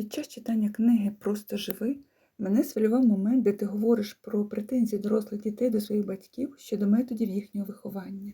Під час читання книги Просто живи мене свалював момент, де ти говориш про претензії дорослих дітей до своїх батьків щодо методів їхнього виховання.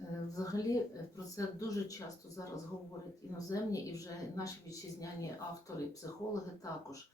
Е, Взагалі е, про це дуже часто зараз говорять іноземні і вже наші вітчизняні автори, психологи також.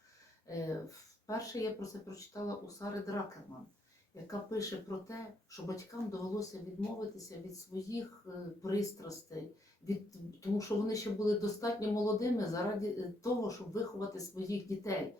Е, Вперше я про це прочитала у Сари Дракерман, яка пише про те, що батькам довелося відмовитися від своїх е, пристрастей, від, тому що вони ще були достатньо молодими заради е, того, щоб виховати своїх дітей.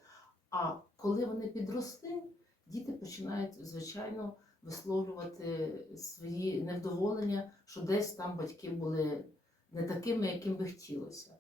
А коли вони підросли, діти починають, звичайно, висловлювати свої невдоволення, що десь там батьки були не такими, яким би хотілося.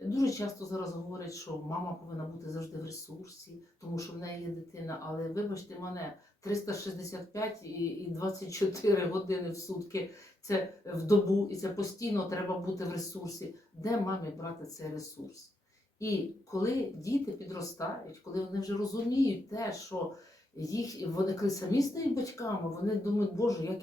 Дуже часто зараз говорять, що мама повинна бути завжди в ресурсі, тому що в неї є дитина. Але вибачте мене, 365 і і 24 години в сутки це в добу, і це постійно треба бути в ресурсі. Де мамі брати цей ресурс? І коли діти підростають, коли вони вже розуміють те, що їх вони коли самі стають батьками, вони думають, Боже, як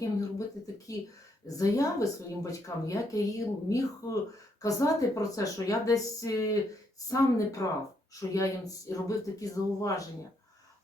міг робити такі заяви своїм батькам, як я їм міг е, казати про це, що я десь е, сам не прав, що я їм робив такі зауваження.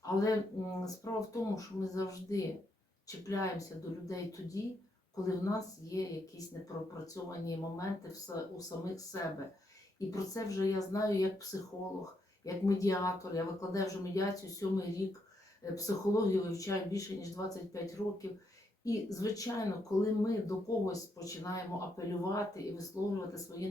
Але справа в тому, що ми завжди чіпляємося до людей тоді, коли в нас є якісь непропрацьовані моменти у самих себе. І про це вже я знаю як психолог, як медіатор. Я викладаю вже медіацію сьомий рік, е, психологію вивчаю більше ніж 25 років. І, звичайно, коли ми до когось починаємо апелювати і висловлювати своє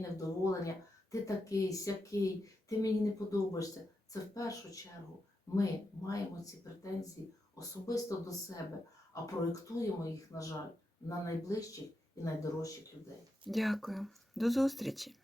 невдоволення, ти такий, сякий, ти мені не подобаєшся. Це в першу чергу ми маємо ці претензії особисто до себе, а проєктуємо їх, на жаль, на найближчих і найдорожчих людей. Дякую. До зустрічі!